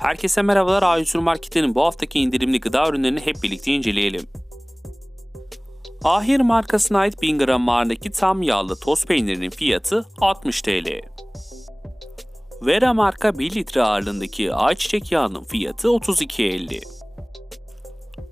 Herkese merhabalar A100 Market'in bu haftaki indirimli gıda ürünlerini hep birlikte inceleyelim. Ahir markasına ait 1000 gram ağırlığındaki tam yağlı toz peynirinin fiyatı 60 TL. Vera marka 1 litre ağırlığındaki ayçiçek yağının fiyatı 32.50.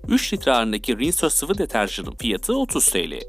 3 litre ağırlığındaki Rinso sıvı deterjanın fiyatı 30 TL.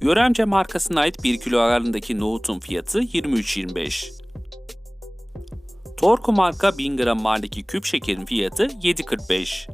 Yöremce markasına ait 1 kilo ağırlığındaki nohutun fiyatı 23.25. Torku marka 1000 gram maldeki küp şekerin fiyatı 7.45.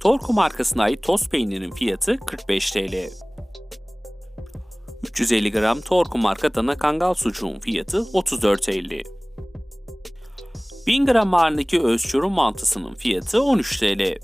Torku markasına ait toz peynirin fiyatı 45 TL. 350 gram Torku marka dana kangal sucuğun fiyatı 34.50. 1000 gram ağırlığındaki özçürüm mantısının fiyatı 13 TL.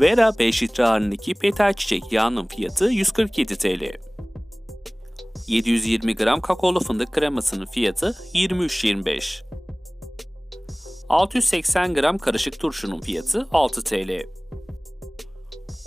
Vera 5 litre ağırlığındaki petal çiçek yağının fiyatı 147 TL. 720 gram kakaolu fındık kremasının fiyatı 23.25. 680 gram karışık turşunun fiyatı 6 TL.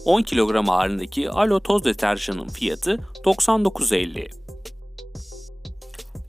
10 kilogram ağırlığındaki alo toz deterjanın fiyatı 99.50.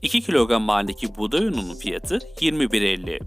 2 kilogram ağırlığındaki buğday ununun fiyatı 21.50.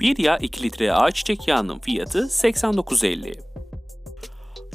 1 yağ 2 litre ayçiçek yağının fiyatı 89.50.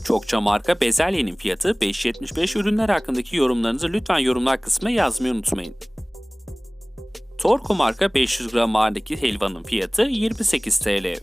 Çokça marka bezelyenin fiyatı 5.75 ürünler hakkındaki yorumlarınızı lütfen yorumlar kısmına yazmayı unutmayın. Torko marka 500 gram ağırlığındaki helvanın fiyatı 28 TL.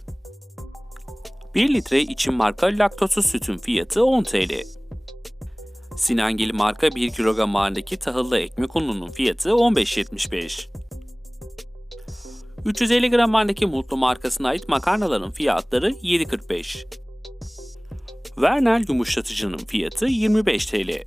1 litre için marka laktozsuz sütün fiyatı 10 TL. Sinangil marka 1 kilogram ağırlığındaki tahıllı ekmek ununun fiyatı 15.75. 350 gram ağırlığındaki Mutlu markasına ait makarnaların fiyatları 7.45. Vernel yumuşatıcının fiyatı 25 TL.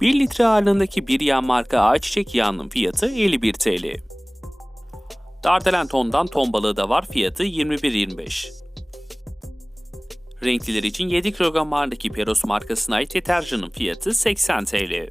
1 litre ağırlığındaki bir yağ marka ayçiçek yağının fiyatı 51 TL. Dardelen tondan ton balığı da var fiyatı 21.25. Renkliler için 7 kilogram ağırlığındaki Peros markasına ait deterjanın fiyatı 80 TL.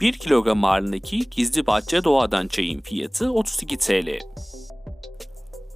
1 kilogram ağırlığındaki Gizli Bahçe Doğadan çayın fiyatı 32 TL.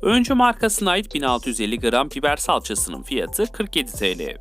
Öncü markasına ait 1650 gram biber salçasının fiyatı 47 TL.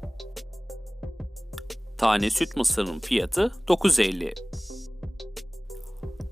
Tane süt mısırının fiyatı 9.50.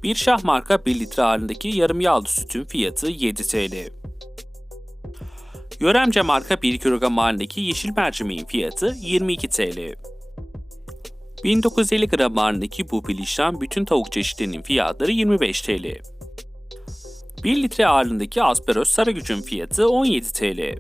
Bir şah marka 1 litre ağırlığındaki yarım yağlı sütün fiyatı 7 TL. Yöremce marka 1 kilogram ağırlığındaki yeşil mercimeğin fiyatı 22 TL. 1950 gram ağırlığındaki bu pilişten bütün tavuk çeşitlerinin fiyatları 25 TL. 1 litre ağırlığındaki Asperos Sarıgüç'ün fiyatı 17 TL.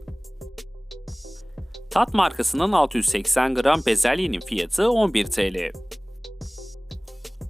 Tat markasının 680 gram bezelyenin fiyatı 11 TL.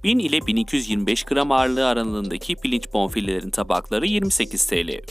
1000 ile 1225 gram ağırlığı aralığındaki pirinç bonfilelerin tabakları 28 TL.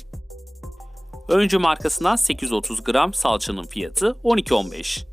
Öncü markasından 830 gram salçanın fiyatı 12.15.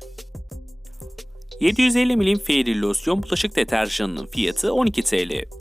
750 milim Fairy Losyon bulaşık deterjanının fiyatı 12 TL.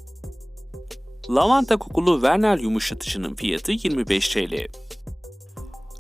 Lavanta kokulu Vernel yumuşatıcının fiyatı 25 TL.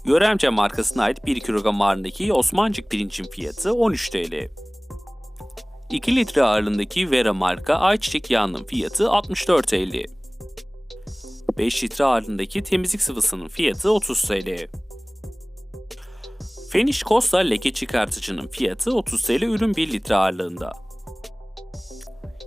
Yöremce markasına ait 1 kilogram ağırlığındaki Osmancık pirincin fiyatı 13 TL. 2 litre ağırlığındaki Vera marka ayçiçek yağının fiyatı 64.50. 5 litre ağırlığındaki temizlik sıvısının fiyatı 30 TL. Finish Costa leke çıkartıcının fiyatı 30 TL ürün 1 litre ağırlığında.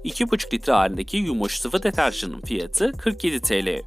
2,5 litre halindeki yumuş sıvı deterjanın fiyatı 47 TL.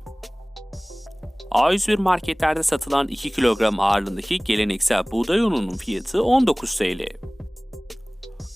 A101 marketlerde satılan 2 kilogram ağırlığındaki geleneksel buğday ununun fiyatı 19 TL.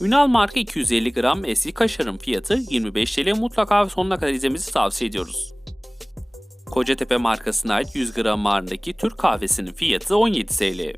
Ünal marka 250 gram eski kaşarın fiyatı 25 TL mutlaka sonuna kadar izlemenizi tavsiye ediyoruz. Kocatepe markasına ait 100 gram ağırlığındaki Türk kahvesinin fiyatı 17 TL.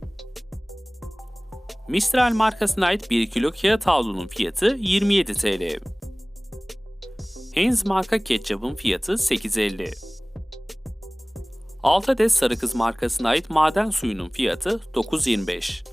Mistral markasına ait 1 kilo kağıt havlunun fiyatı 27 TL. Heinz marka ketçapın fiyatı 8.50. 6 adet Sarı Kız markasına ait maden suyunun fiyatı 9.25.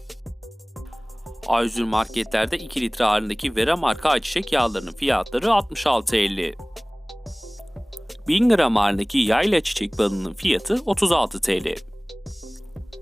A101 marketlerde 2 litre ağırlığındaki Vera marka ayçiçek yağlarının fiyatları 66.50. 1000 gram ağırlığındaki yayla çiçek balının fiyatı 36 TL.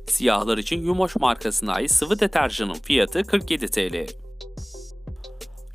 Siyahlar için Yumoş markasına ait sıvı deterjanın fiyatı 47 TL.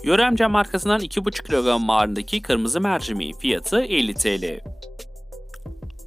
Yöremce markasından 2,5 kilogram ağırlığındaki kırmızı mercimeğin fiyatı 50 TL.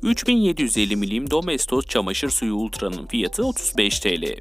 3750 milim Domestos çamaşır suyu Ultra'nın fiyatı 35 TL.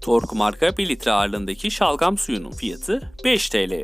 Tork marka 1 litre ağırlığındaki şalgam suyunun fiyatı 5 TL.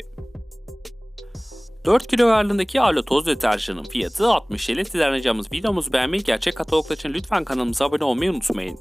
4 kilo ağırlığındaki Arlo toz deterjanın fiyatı 60 TL. Sizden ricamız videomuzu beğenmeyi, gerçek kataloglar için lütfen kanalımıza abone olmayı unutmayın.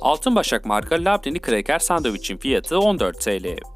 Altın Başak marka Labneli Kraker sandviçin fiyatı 14 TL.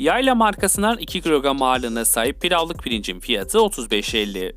Yayla markasından 2 kilogram ağırlığına sahip pilavlık pirincin fiyatı 35.50.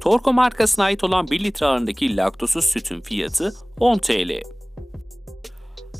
Torko markasına ait olan 1 litre ağırlığındaki laktosuz sütün fiyatı 10 TL.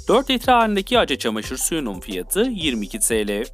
4 litre ağırlığındaki acı çamaşır suyunun fiyatı 22 TL.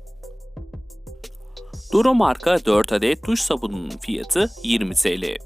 Duro marka 4 adet duş sabununun fiyatı 20 TL.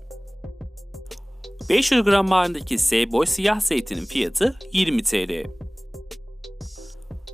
500 gram ağırlığındaki S-Boy siyah zeytinin fiyatı 20 TL.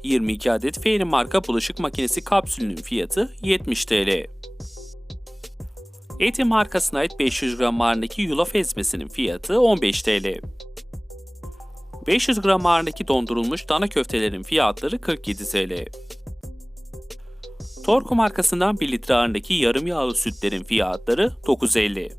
22 adet Fairy marka bulaşık makinesi kapsülünün fiyatı 70 TL. Eti markasına ait 500 gram ağırlığındaki yulaf ezmesinin fiyatı 15 TL. 500 gram ağırlığındaki dondurulmuş dana köftelerin fiyatları 47 TL. Torku markasından 1 litre ağırlığındaki yarım yağlı sütlerin fiyatları 9.50.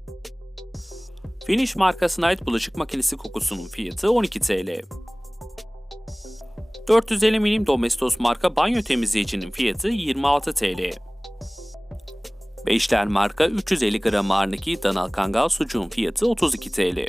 Finish markasına ait bulaşık makinesi kokusunun fiyatı 12 TL. 450 milim Domestos marka banyo temizleyicinin fiyatı 26 TL. Beşler marka 350 gram ağırlığındaki Danal Kangal sucuğun fiyatı 32 TL.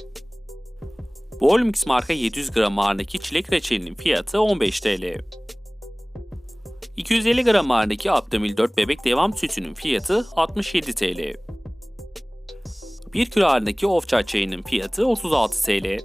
Bolmix marka 700 gram ağırlığındaki çilek reçelinin fiyatı 15 TL. 250 gram ağırlığındaki Abdamil 4 bebek devam sütünün fiyatı 67 TL. 1 kilo ağırlığındaki Ofça çayının fiyatı 36 TL.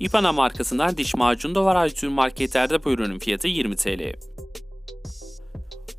İpana markasından diş macunu da var Aytun marketlerde bu ürünün fiyatı 20 TL.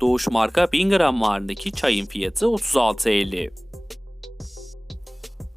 Doğuş marka 1000 gram ağırlığındaki çayın fiyatı 36.50.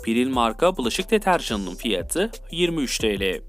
Piril marka bulaşık deterjanının fiyatı 23 TL.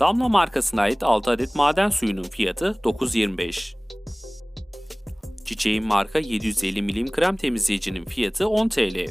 Damla markasına ait 6 adet maden suyunun fiyatı 9.25. Çiçeğin marka 750 milim krem temizleyicinin fiyatı 10 TL.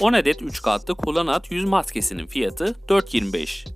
10 adet 3 katlı kullanat yüz maskesinin fiyatı 4.25.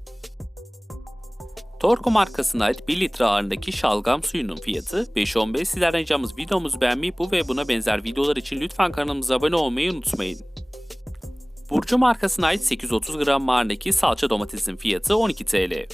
Torko markasına ait 1 litre ağırlığındaki şalgam suyunun fiyatı 5.15. Sizlerden ricamız videomuzu beğenmeyi bu ve buna benzer videolar için lütfen kanalımıza abone olmayı unutmayın. Burcu markasına ait 830 gram ağırlığındaki salça domatesin fiyatı 12 TL.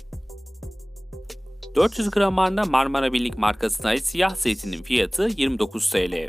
400 gram ağırlığında Marmara Birlik markasına ait siyah zeytinin fiyatı 29 TL.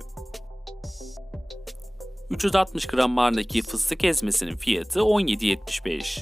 360 gram ağırlığındaki fıstık ezmesinin fiyatı 17.75.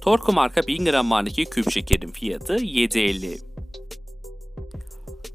Torku marka 1000 gram ağırlığındaki küp şekerin fiyatı 7.50.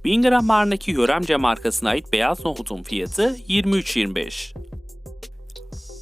1000 gram ağırlığındaki Yöremce markasına ait beyaz nohutun fiyatı 23.25.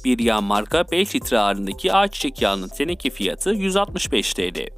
Bir yağ marka 5 litre ağırlığındaki ayçiçek yağının teneke fiyatı 165 TL.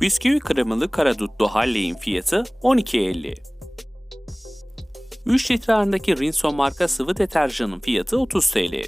Bisküvi kremalı karadutlu Halley'in fiyatı 12.50. 3 litre ağırlığındaki Rinso marka sıvı deterjanın fiyatı 30 TL.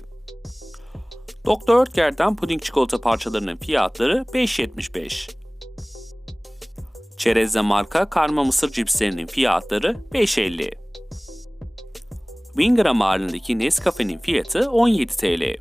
Dr. Oetker'den puding çikolata parçalarının fiyatları 5.75. Çerezle marka karma mısır cipslerinin fiyatları 5.50. 1000 gram ağırlığındaki Nescafe'nin fiyatı 17 TL.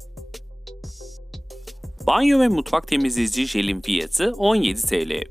Banyo ve mutfak temizleyici jelin fiyatı 17 TL.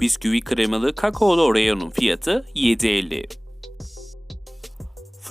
Bisküvi kremalı kakaolu Oreo'nun fiyatı 7.50.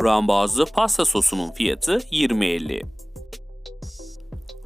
Frambuazlı pasta sosunun fiyatı 20.50.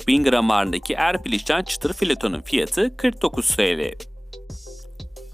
1000 gram ağırlığındaki Erpiliş'ten çıtır filetonun fiyatı 49 TL.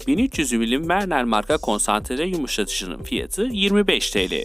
1300 milim Werner marka konsantre yumuşatıcının fiyatı 25 TL.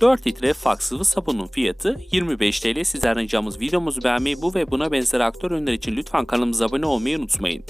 4 litre fak sıvı sabunun fiyatı 25 TL. Sizlerden ricamız videomuzu beğenmeyi bu ve buna benzer aktör ürünler için lütfen kanalımıza abone olmayı unutmayın.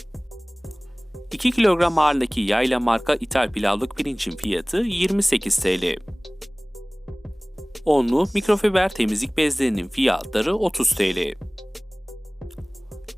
2 kilogram ağırlığındaki yayla marka ithal pilavlık pirincin fiyatı 28 TL. Onlu mikrofiber temizlik bezlerinin fiyatları 30 TL.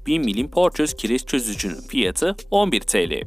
1000 milim porçöz kireç çözücünün fiyatı 11 TL.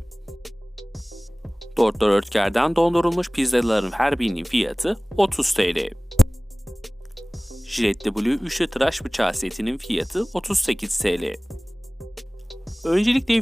Doktor Örtker'den dondurulmuş pizzaların her birinin fiyatı 30 TL. Jilet Blue üçlü tıraş bıçağı setinin fiyatı 38 TL. Öncelikle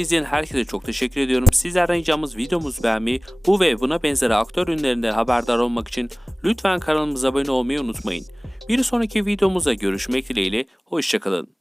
izleyen herkese çok teşekkür ediyorum. Sizlerden ricamız videomuzu beğenmeyi, bu ve buna benzer aktör ürünlerinden haberdar olmak için lütfen kanalımıza abone olmayı unutmayın. Bir sonraki videomuzda görüşmek dileğiyle, hoşçakalın.